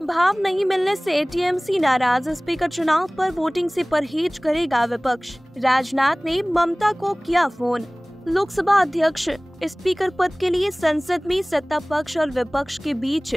भाव नहीं मिलने से टीएमसी नाराज़, स्पीकर चुनाव पर वोटिंग से परहेज करेगा विपक्ष। राजनाथ ने ममता को किया फ़ोन। लोकसभा अध्यक्ष, स्पीकर पद के लिए संसद में सत्ता पक्ष और विपक्ष के बीच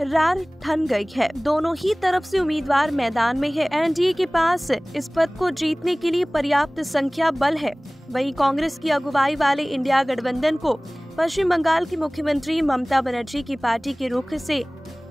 रार ठन गई है। दोनों ही तरफ़ से उम्मीदवार मैदान में है। एनडीए के पास इस पद को जीतने के लिए पर्याप्त संख्या बल है। वहीं कांग्रेस की अगुवाई वाले इंडिया गठबंधन को पश्चिम बंगाल की मुख्यमंत्री ममता बनर्जी की पार्टी के रुख से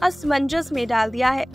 असमंजस में डाल दिया है।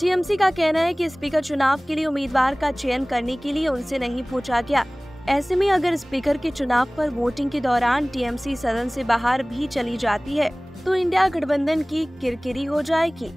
टीएमसी का कहना है कि स्पीकर चुनाव के लिए उम्मीदवार का चयन करने के लिए उनसे नहीं पूछा गया। ऐसे में अगर स्पीकर के चुनाव पर वोटिंग के दौरान टीएमसी सदन से बाहर भी चली जाती है तो इंडिया गठबंधन की किरकिरी हो जाएगी।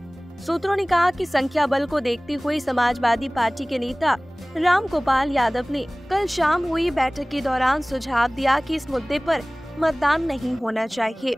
सूत्रों ने कहा कि संख्या बल को देखते हुए समाजवादी पार्टी के नेता राम गोपाल यादव ने कल शाम हुई बैठक के दौरान सुझाव दिया कि इस मुद्दे पर मतदान नहीं होना चाहिए।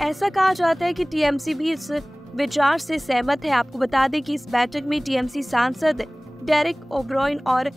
ऐसा कहा जाता है कि टीएमसी भी इस विचार से सहमत है। आपको बता दें कि इस बैठक में टीएमसी सांसद डेरिक ओब्रॉयन और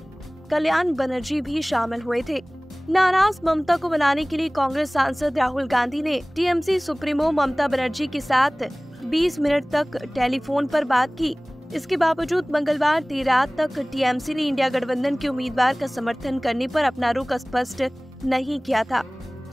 कल्याण बनर्जी भी शामिल हुए थे। नाराज़ ममता को मनाने के लिए कांग्रेस सांसद राहुल गांधी ने टीएमसी सुप्रीमो ममता बनर्जी के साथ 20 मिनट तक टेलीफोन पर बात की। इसके बावजूद मंगलवार देर रात तक टीएमसी ने इंडिया गठबंधन के उम्मीदवार का समर्थन करने पर अपना रुख स्पष्ट नहीं किया था।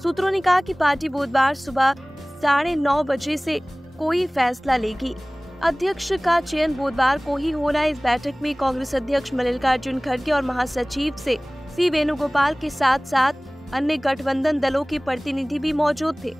सूत्रों ने कहा कि पार्टी बुधवार सुबह साढ़े नौ बजे से कोई फैसला लेगी। अध्यक्ष का चयन बुधवार को ही होना इस बैठक में कांग्रेस अध्यक्ष मल्लिकार्जुन खड़गे और महासचिव से सी वेणुगोपाल के साथ साथ अन्य गठबंधन दलों के प्रतिनिधि भी मौजूद थे।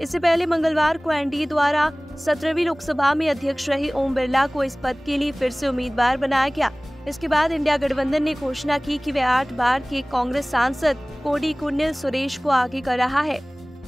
इससे पहले मंगलवार को एनडीए द्वारा सत्रहवीं लोकसभा में अध्यक्ष रहे ओम बिरला को इस पद के लिए फिर से उम्मीदवार बनाया गया। इसके बाद इंडिया गठबंधन ने घोषणा की कि वे आठ बार के कांग्रेस सांसद कोडी कुन्निल सुरेश को आगे कर रहा है।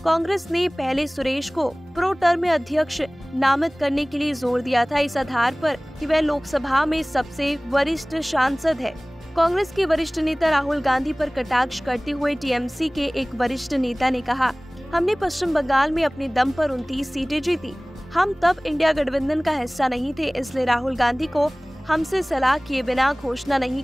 कांग्रेस ने पहले सुरेश को प्रो टर्म अध्यक्ष नामित करने के लिए ज़ोर दिया था। इस आधार पर कि वह लोकसभा में सबसे वरिष्ठ सांसद है। कांग्रेस के वरिष्ठ नेता राहुल गांधी पर कटाक्ष करते हुए टीएमसी के एक वरिष्ठ नेता ने कहा, हमने पश्चिम बंगाल में अपने दम पर उनतीस सीटें जीती। हम तब इंडिया गठबंधन का हिस्सा नहीं थे, इसलिए राहुल गांधी को हमसे सलाह किए बिना घोषणा नहीं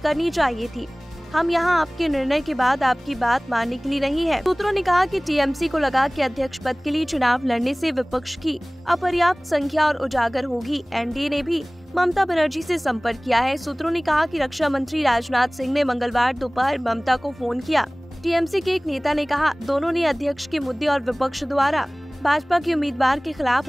करनी चाहिए थी। हम यहाँ आपके निर्णय के बाद आपकी बात मानने के लिए नहीं है। सूत्रों ने कहा कि टीएमसी को लगा कि अध्यक्ष पद के लिए चुनाव लड़ने से विपक्ष की अपर्याप्त संख्या और उजागर होगी। एनडीए ने भी ममता बनर्जी से संपर्क किया है। सूत्रों ने कहा कि रक्षा मंत्री राजनाथ सिंह ने मंगलवार दोपहर ममता को फ़ोन किया। टीएमसी के एक नेता ने कहा, दोनों ने अध्यक्ष के मुद्दे और विपक्ष द्वारा भाजपा के उम्मीदवार के खिलाफ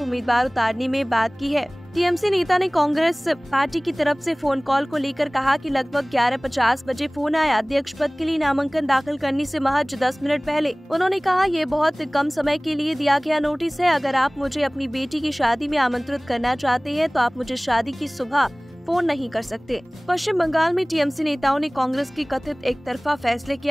उम्मीदवार उतारने में बात की है। टीएमसी नेता ने कांग्रेस पार्टी की तरफ़ से फ़ोन कॉल को लेकर कहा कि लगभग 11:50 बजे फ़ोन आया अध्यक्ष पद के लिए नामांकन दाखिल करने से महज 10 मिनट पहले। उन्होंने कहा, ये बहुत कम समय के लिए दिया गया नोटिस है। अगर आप मुझे अपनी बेटी की शादी में आमंत्रित करना चाहते हैं तो आप मुझे शादी की सुबह फ़ोन नहीं कर सकते। पश्चिम बंगाल में टीएमसी नेताओं ने कांग्रेस की कथित एक तरफा फैसले की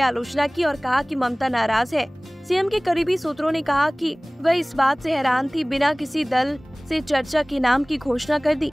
आलोचना की और कहा कि ममता नाराज़ है। सीएम के करीबी सूत्रों ने कहा कि वह इस बात से हैरान थी, बिना किसी दल से चर्चा के नाम की घोषणा कर दी।